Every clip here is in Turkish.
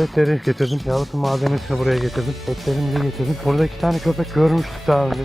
Etleri getirdim. Yalıtım malzemesini buraya getirdim. Etlerimizi getirdim. Burada iki tane köpek görmüştük daha önce.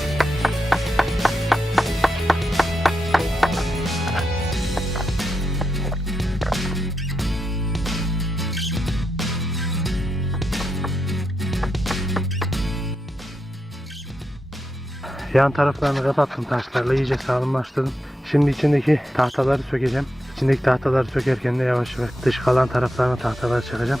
Yan taraflarını kapattım taşlarla iyice sağlamlaştırdım. Şimdi içindeki tahtaları sökeceğim. İçindeki tahtaları sökerken de yavaş yavaş dış kalan taraflarına tahtalar çakacağım.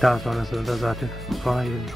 Daha sonrasında da zaten sona gelmiş.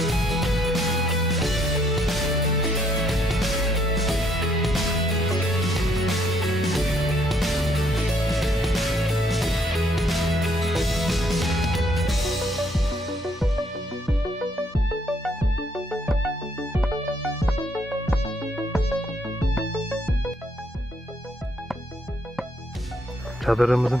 Çadırımızın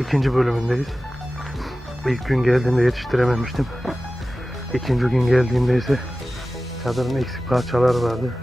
ikinci bölümündeyiz. İlk gün geldiğimde yetiştirememiştim. İkinci gün geldiğimde ise çadırın eksik parçaları vardı.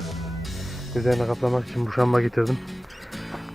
Üzerine kaplamak için muşamba getirdim.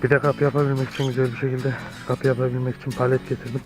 Bir de kapı yapabilmek için güzel bir şekilde kapı yapabilmek için palet getirdim.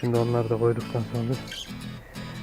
Şimdi onları da koyduktan sonra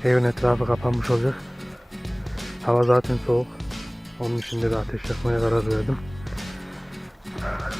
evin etrafı kapanmış olacak. Hava zaten soğuk. Onun için de ateş yakmaya karar verdim.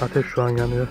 Ateş şu an yanıyor.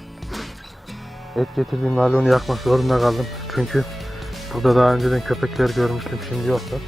Et getirdiğim halde onu yakmak zorunda kaldım. Çünkü burada daha önceden köpekler görmüştüm şimdi yoklar.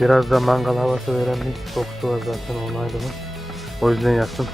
Biraz da mangal havası veren bir kokusu var zaten onun ayrımı. O yüzden yaktım.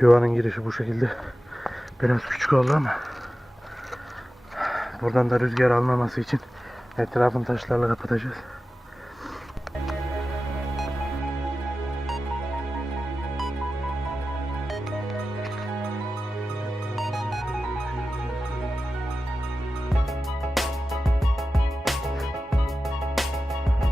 Yuvanın girişi bu şekilde. Biraz küçük oldu ama buradan da rüzgar almaması için etrafını taşlarla kapatacağız.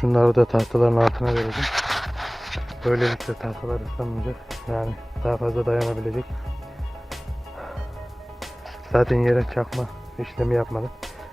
Şunları da tahtaların altına vereceğim. Böylelikle tahtalar ıslanmayacak. Yani daha fazla dayanabilecek. Zaten yere çakma işlemi yapmadım.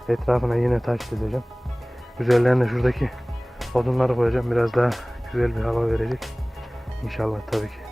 Etrafına yine taş dizeceğim. Üzerlerine şuradaki odunları koyacağım. Biraz daha güzel bir hava verecek. İnşallah tabii ki.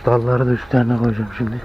Şu dalları da üstlerine koyacağım şimdi.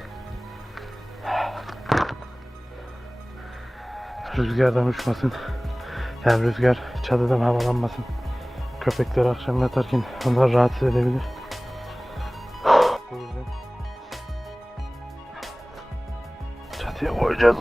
Rüzgardan uçmasın. Yani rüzgar çatıdan havalanmasın. Köpekler akşam yatarken onlar rahatsız edebilir. O Çatıya koyacağız.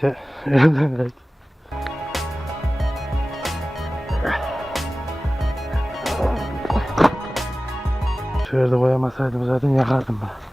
Te- Elimden kaç. Şöyle boyamasaydım zaten yakardım ben.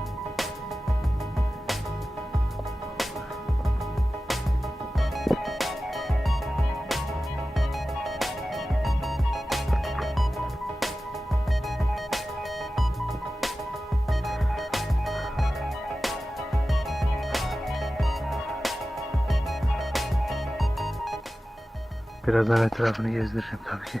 Birazdan etrafını gezdireceğim tabii ki.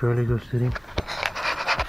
Şöyle göstereyim.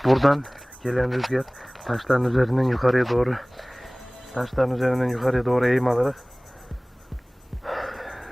Buradan gelen rüzgar taşların üzerinden yukarıya doğru taşların üzerinden yukarıya doğru eğim alarak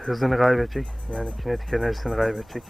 hızını kaybedecek. Yani kinetik enerjisini kaybedecek.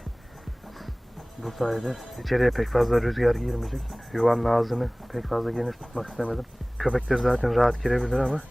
Bu sayede içeriye pek fazla rüzgar girmeyecek. Yuvanın ağzını pek fazla geniş tutmak istemedim. Köpekler zaten rahat girebilir ama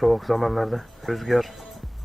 soğuk zamanlarda rüzgar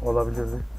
olabilirdi.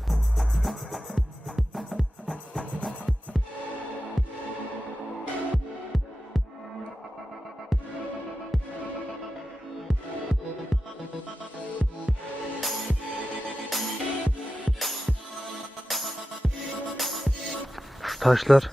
Taşlar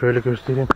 şöyle göstereyim.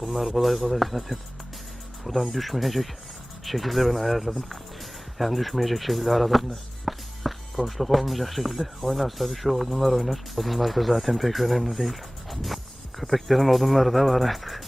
Bunlar kolay kolay zaten buradan düşmeyecek şekilde ben ayarladım. Yani düşmeyecek şekilde aralarında boşluk olmayacak şekilde oynarsa tabii şu odunlar oynar. Odunlar da zaten pek önemli değil. Köpeklerin odunları da var artık.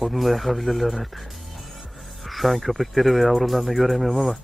Odun da yakabilirler artık. Şu an köpekleri ve yavrularını göremiyorum ama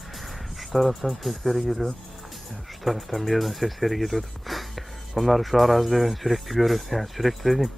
şu taraftan sesleri geliyor. Yani şu taraftan bir yerden sesleri geliyordu. Onları şu arazide ben sürekli görüyorum. Yani sürekli dediğim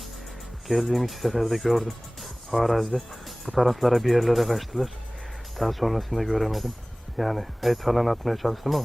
geldiğim iki seferde gördüm. O arazide. Bu taraflara bir yerlere kaçtılar. Daha sonrasında göremedim. Yani et falan atmaya çalıştım ama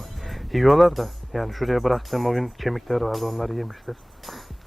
yiyorlar da yani şuraya bıraktığım o gün kemikler vardı onları yemişler.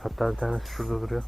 Hatta bir tanesi şurada duruyor.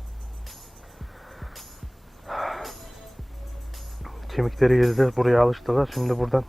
Kemikleri yediler buraya alıştılar. Şimdi buradan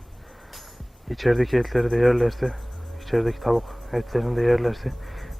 içerideki etleri de yerlerse içerideki tavuk etlerini de yerlerse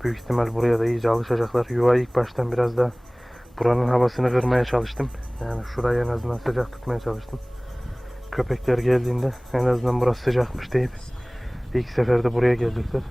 büyük ihtimal buraya da iyice alışacaklar. Yuva ilk baştan biraz daha buranın havasını kırmaya çalıştım. Yani şurayı en azından sıcak tutmaya çalıştım. Köpekler geldiğinde en azından burası sıcakmış deyip ilk seferde buraya gelecekler.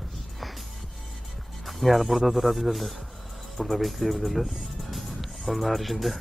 Yani burada durabilirler. Burada bekleyebilirler. Onun haricinde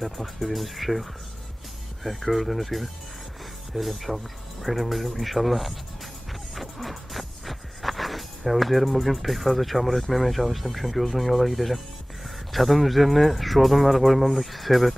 yapmak istediğimiz bir şey yok. Evet, gördüğünüz gibi elim çamur. Elim yüzüm inşallah ya üzerim bugün pek fazla çamur etmemeye çalıştım çünkü uzun yola gideceğim. Çatının üzerine şu odunları koymamdaki sebep,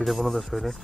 bir de bunu da söyleyeyim.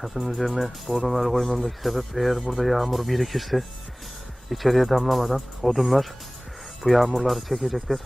Çatının üzerine bu odunları koymamdaki sebep eğer burada yağmur birikirse içeriye damlamadan odunlar bu yağmurları çekecekler.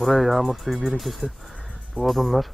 Buraya yağmur suyu birikirse bu odunlar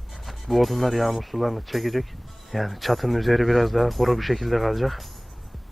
bu odunlar yağmur sularını çekecek. Yani çatının üzeri biraz daha kuru bir şekilde kalacak.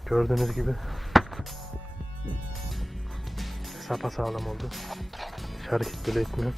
Gördüğünüz gibi sapa sağlam oldu. Hiç hareket bile etmiyor.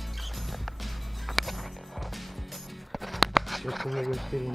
Yakında göstereyim.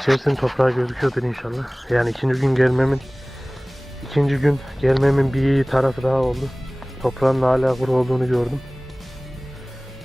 İçerisinin toprağı gözüküyordur inşallah. Yani ikinci gün gelmemin ikinci gün gelmemin bir tarafı daha oldu. Toprağın hala kuru olduğunu gördüm.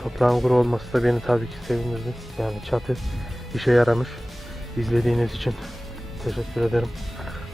Toprağın kuru olması da beni tabii ki sevindirdi. Yani çatı işe yaramış. İzlediğiniz için teşekkür ederim.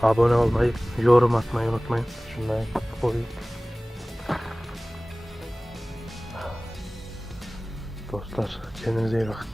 Abone olmayı, yorum atmayı unutmayın. Şunları koyayım. Dostlar kendinize iyi bakın.